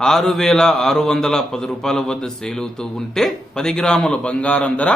ఆరు వేల ఆరు వందల పది రూపాయల వద్ద సేల్ అవుతూ ఉంటే పది గ్రాముల బంగారం ధర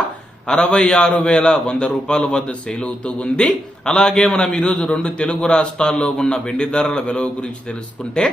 అరవై ఆరు వేల వంద రూపాయల వద్ద సేల్ అవుతూ ఉంది. అలాగే మనం ఈరోజు రెండు తెలుగు రాష్ట్రాల్లో ఉన్న వెండి ధరల విలువ గురించి తెలుసుకుంటే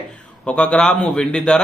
ఒక గ్రాము వెండి ధర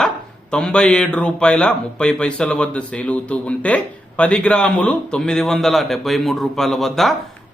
తొంభై ఏడు రూపాయల ముప్పై పైసల వద్ద సేల్ అవుతూ ఉంటే పది గ్రాములు తొమ్మిది వందల డెబ్బై మూడు రూపాయల వద్ద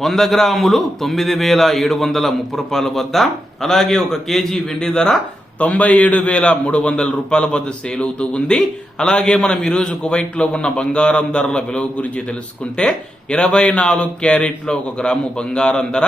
వంద గ్రాములు తొమ్మిది వేల ఏడు వందల ముప్పై రూపాయల వద్ద. అలాగే ఒక కేజీ వెండి ధర తొంభై ఏడు వేల మూడు వందల రూపాయల వద్ద సేల్ అవుతూ ఉంది. అలాగే మనం ఈరోజు కువైట్లో ఉన్న బంగారం ధరల విలువ గురించి తెలుసుకుంటే ఇరవై నాలుగు క్యారెట్లో ఒక గ్రాము బంగారం ధర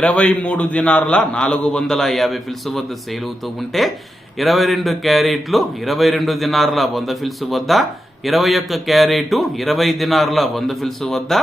ఇరవై మూడు దినార్ల నాలుగు వందల యాభై ఫిల్స్ వద్ద సేల్ అవుతూ ఉంటే ఇరవై రెండు క్యారెట్లు ఇరవై రెండు దినార్ల వంద ఫిల్స్ వద్ద ఇరవై ఒక్క క్యారెట్ ఇరవై దినార్ల వంద ఫిల్స్ వద్ద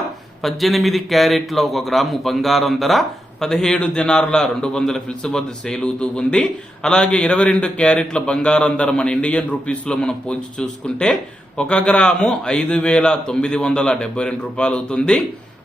పద్దెనిమిది క్యారెట్ల ఒక గ్రాము బంగారం ధర పదిహేడు దినార్ల రెండు వందల ఫిల్స్ వద్ద సేల్ అవుతూ ఉంది. అలాగే ఇరవై రెండు క్యారెట్ల బంగారం ధర మన ఇండియన్ రూపీస్లో మనం పోల్చి చూసుకుంటే ఒక గ్రాము ఐదు వేల తొమ్మిది వందల డెబ్బై రెండు రూపాయలు అవుతుంది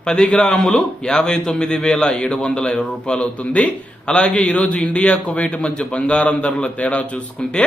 పది గ్రాములు యాభై తొమ్మిది వేల ఏడు వందల ఇరవై రూపాయలు అవుతుంది అలాగే ఈరోజు ఇండియా కువైట్ మధ్య బంగారం ధరల తేడా చూసుకుంటే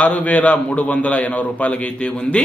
ఆరు వేల మూడు వందల ఎనభై రూపాయలకైతే ఉంది.